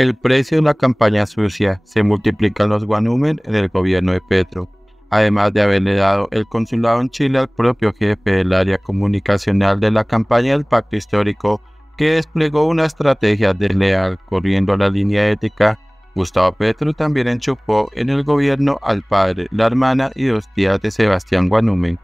El precio de la campaña sucia se multiplican los guanúmen en el gobierno de Petro, además de haberle dado el consulado en Chile al propio jefe del área comunicacional de la campaña del pacto histórico que desplegó una estrategia desleal corriendo la línea ética. Gustavo Petro también enchufó en el gobierno al padre, la hermana y dos tías de Sebastián Guanúmen,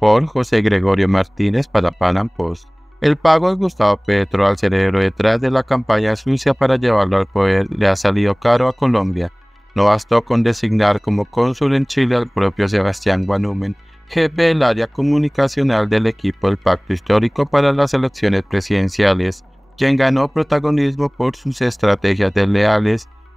por José Gregorio Martínez para Panam Post. El pago de Gustavo Petro al cerebro detrás de la campaña sucia para llevarlo al poder le ha salido caro a Colombia. No bastó con designar como cónsul en Chile al propio Sebastián Guanúmen, jefe del área comunicacional del equipo del Pacto Histórico para las elecciones presidenciales, quien ganó protagonismo por sus estrategias desleales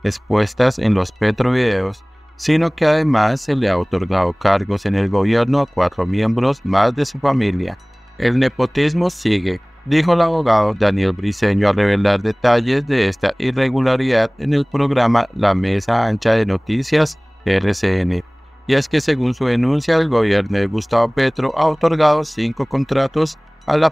expuestas en los Petrovideos, sino que además se le ha otorgado cargos en el gobierno a cuatro miembros más de su familia. El nepotismo sigue, dijo el abogado Daniel Briceño al revelar detalles de esta irregularidad en el programa La Mesa Ancha de Noticias RCN. Y es que según su denuncia, el gobierno de Gustavo Petro ha otorgado cinco contratos a la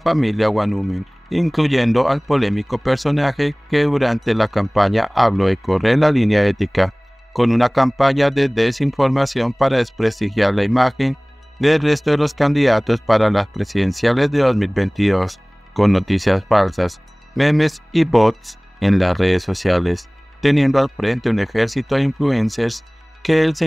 familia Guanumen, incluyendo al polémico personaje que durante la campaña habló de correr la línea ética, con una campaña de desinformación para desprestigiar la imagen del resto de los candidatos para las presidenciales de 2022, con noticias falsas, memes y bots en las redes sociales, teniendo al frente un ejército de influencers que él se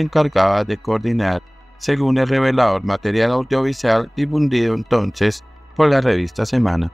encargaba de coordinar, según el revelador material audiovisual difundido entonces por la revista Semana.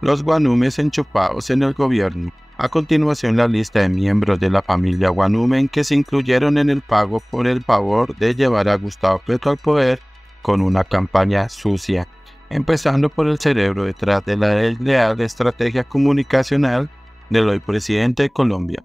Los guanumes enchupados en el gobierno. A continuación la lista de miembros de la familia Guanumen que se incluyeron en el pago por el favor de llevar a Gustavo Petro al poder con una campaña sucia, empezando por el cerebro detrás de la leal estrategia comunicacional del hoy presidente de Colombia.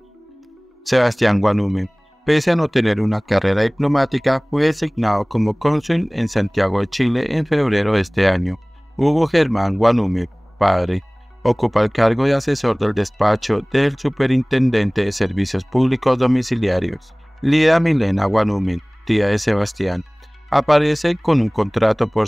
Sebastián Guanume, pese a no tener una carrera diplomática, fue designado como cónsul en Santiago de Chile en febrero de este año. Hugo Germán Guanume, padre, ocupa el cargo de asesor del despacho del Superintendente de Servicios Públicos Domiciliarios. Lida Milena Guanume, tía de Sebastián, aparece con un contrato por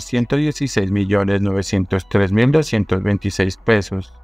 116.903.226 pesos,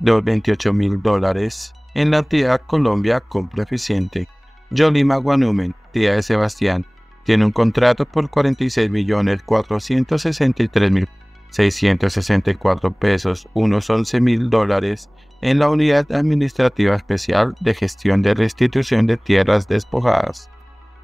de 28.000 dólares, en la tía Colombia Compra Eficiente. Yolima Guanumen, tía de Sebastián, tiene un contrato por 46.463.664 pesos, unos 11.000 dólares, en la Unidad Administrativa Especial de Gestión de Restitución de Tierras Despojadas.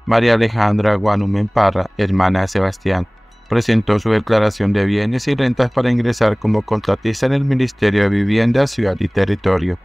María Alejandra Guanumen Parra, hermana de Sebastián, presentó su declaración de bienes y rentas para ingresar como contratista en el Ministerio de Vivienda, Ciudad y Territorio.